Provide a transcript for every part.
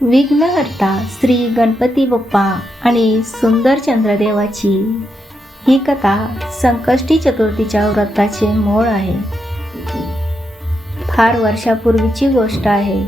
विघ्नहर्ता श्री गणपती बाप्पा आणि सुंदर चंद्रदेवाची ही कथा संकष्टी चतुर्थीच्या व्रताचे मूळ आहे. फार वर्षापूर्वीची गोष्ट आहे.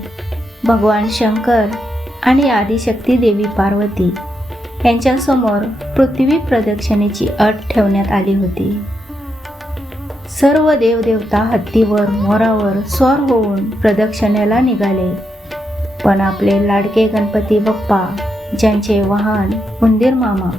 भगवान शंकर आणि आदिशक्ती देवी पार्वती यांच्यासमोर पृथ्वी प्रदक्षिणेची अट ठेवण्यात आली होती. सर्व देवदेवता हत्तीवर मोरावर स्वर होऊन प्रदक्षिणेला निघाले. पण आपले लाडके गणपती बाप्पा ज्यांचे वाहन उंदीर मामा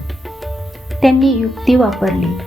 त्यांनी युक्ती वापरली.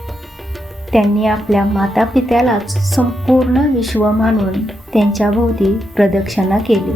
त्यांनी आपल्या माता पित्यालाच संपूर्ण विश्व मानून त्यांच्या भोवती प्रदक्षिणा केली.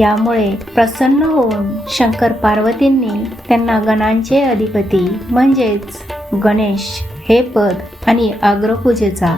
यामुळे प्रसन्न होऊन शंकर पार्वतींनी त्यांना गणांचे अधिपती म्हणजेच गणेश हे पद आणि अग्रपूजेचा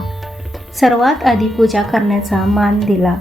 सर्वात आधी पूजा करण्याचा मान दिला.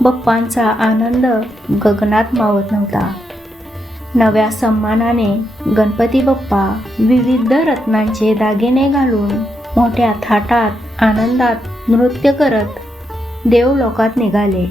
बप्पांचा आनंद गगनात मावत नव्हता. नव्या सन्मानाने गणपती बाप्पा विविध रत्नांचे दागिने घालून मोठ्या थाटात आनंदात नृत्य करत देवलोकात निघाले.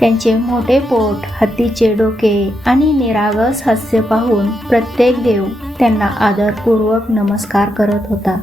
त्यांचे मोठे पोट हत्तीचे डोके आणि निरागस हास्य पाहून प्रत्येक देव त्यांना आदरपूर्वक नमस्कार करत होता.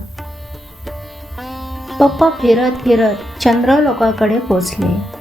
पप्पा फिरत फिरत चंद्रलोकाकडे पोचले.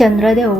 चंद्रदेव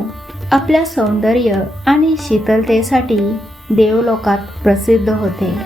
आपल्या सौंदर्य आणि शीतलतेसाठी देवलोकात प्रसिद्ध होते.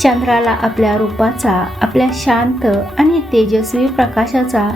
चंद्राला आपल्या रूपाचा आपल्या शांत आणि तेजस्वी प्रकाशाचा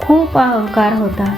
खूप अहंकार होता.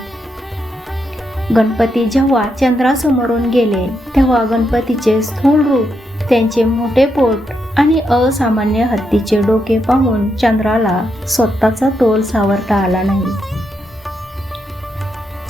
गणपती जेव्हा चंद्रासमोरून गेले तेव्हा गणपतीचे स्थूल रूप त्यांचे मोठे पोट आणि असामान्य हत्तीचे डोके पाहून चंद्राला स्वतःचा तोल सावरता आला नाही.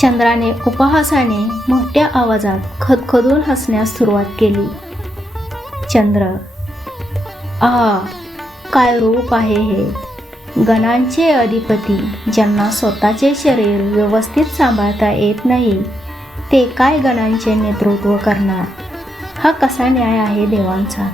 चंद्राने उपहासाने मोठ्या आवाजात खदखदून हसण्यास सुरुवात केली. चंद्र आ काय रूप आहे हे? गणांचे अधिपती ज्यांना स्वतःचे शरीर व्यवस्थित सांभाळता येत नाही ते काय गणांचे नेतृत्व करणार? हा कसा न्याय आहे देवांचा?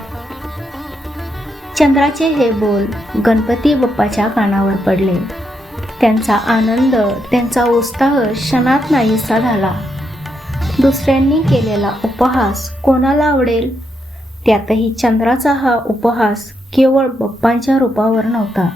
चंद्राचे हे बोल गणपती बाप्पाच्या कानावर पडले. त्यांचा आनंद त्यांचा उत्साह क्षणात नाहीसा झाला. दुसऱ्यांनी केलेला उपहास कोणाला आवडेल? त्यातही चंद्राचा हा उपहास केवळ बाप्पांच्या रूपावर नव्हता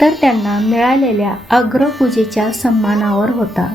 तर त्यांना मिळालेल्या अग्रपूजेच्या सन्मानावर होता.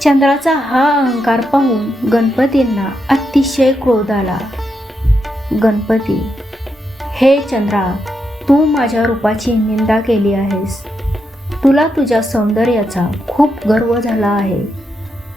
चंद्राचा हा अहंकार पाहून गणपतींना अतिशय क्रोध आला. गणपती हे चंद्रा तू माझ्या रूपाची निंदा केली आहेस. तुला तुझ्या सौंदर्याचा खूप गर्व झाला आहे.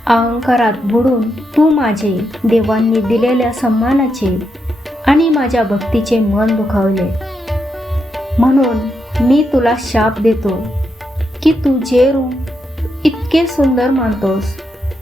अहंकारात बुडून तू माझे देवांनी दिलेल्या सन्मानाचे आणि माझ्या भक्तीचे मन दुखावले. म्हणून मी तुला शाप देतो की तू जे रूप इतके सुंदर मानतोस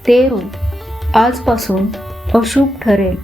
ते रूप आजपासून अशुभ ठरेल.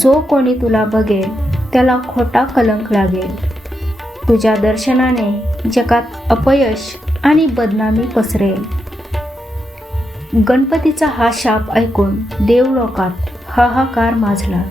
जो कोणी तुला बघेल त्याला खोटा कलंक लागेल. तुझ्या दर्शनाने जगात अपयश आणि बदनामी पसरेल. गणपतीचा हा शाप ऐकून देवलोकात हाहाकार माजला.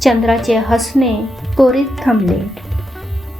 चंद्राचे हसणे त्वरित थांबले.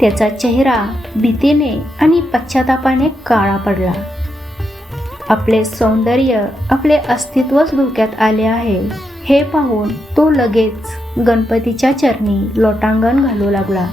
त्याचा चेहरा भीतीने आणि पश्चातापाने काळा पडला. आपले सौंदर्य आपले अस्तित्वच धोक्यात आले आहे हे पाहून तो लगेच गणपतीच्या चरणी लोटांगण घालू लागला.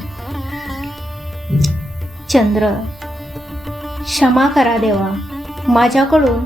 चंद्र क्षमा करा देवा माझ्याकडून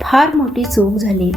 फार मोठी चूक झाली.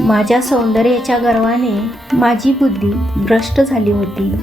माझ्या सौंदर्याच्या गर्वाने माझी बुद्धी भ्रष्ट झाली होती.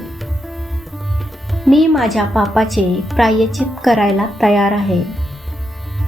मी माझ्या पापाचे प्रायचित करायला तयार आहे.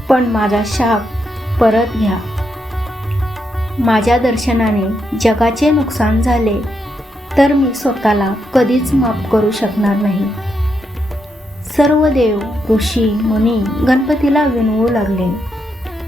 पण माझा शाप परत घ्या. माझ्या दर्शनाने जगाचे नुकसान झाले तर मी स्वतःला कधीच माफ करू शकणार नाही. सर्व देव ऋषी मुनी गणपतीला विनवू लागले.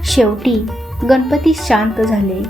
शेवटी गणपती शांत झाले.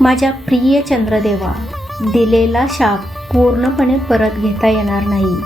माझ्या प्रिय चंद्रदेवा दिलेला शाप पूर्णपणे परत घेता येणार नाही.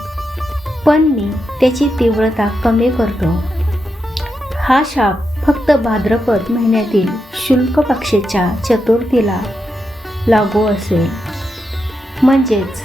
पण मी त्याची तीव्रता कमी करतो. हा शाप फक्त भाद्रपद महिन्यातील शुल्क पक्षेच्या चतुर्थीला लागू असेल. म्हणजेच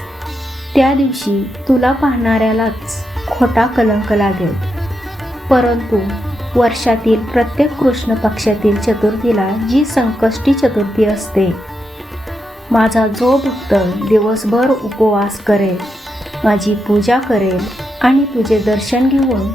त्या दिवशी तुला पाहणाऱ्यालाच खोटा कलंक लागेल. परंतु वर्षातील प्रत्येक कृष्ण पक्षातील चतुर्थीला जी संकष्टी चतुर्थी असते माझा जो भक्त दिवसभर उपवास करेल माझी पूजा करेल आणि तुझे दर्शन घेऊन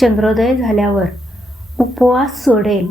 चंद्रोदय झाल्यावर उपवास सोडेल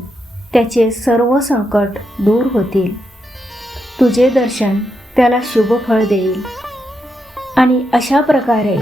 त्याचे सर्व संकट दूर होतील. तुझे दर्शन त्याला शुभफळ देईल. आणि अशा प्रकारे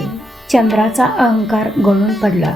चंद्राचा अहंकार गळून पडला.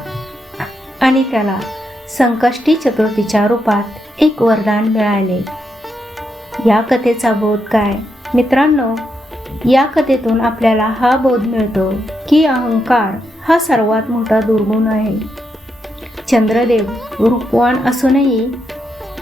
आणि त्याला संकष्टी चतुर्थीच्या रूपात एक वरदान मिळाले. या कथेचा बोध काय? मित्रांनो या कथेतून आपल्याला हा बोध मिळतो की अहंकार हा सर्वात मोठा दुर्गुण आहे. चंद्रदेव रूपवान असूनही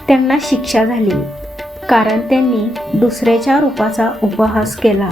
त्यांना शिक्षा झाली. कारण त्यांनी दुसऱ्याच्या रूपाचा उपहास केला.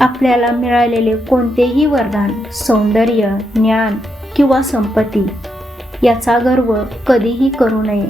आपल्याला मिळालेले कोणतेही वरदान सौंदर्य ज्ञान किंवा संपत्ती याचा गर्व कधीही करू नये.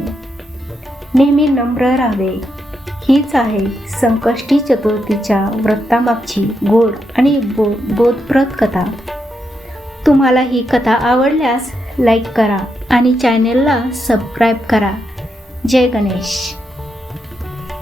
नेहमी नम्र राहावे. हीच आहे संकष्टी चतुर्थीच्या व्रतामागची गोड आणि बो बोधप्रद कथा. तुम्हाला ही कथा आवडल्यास लाईक करा आणि चॅनेलला सबस्क्राईब करा. जय गणेश.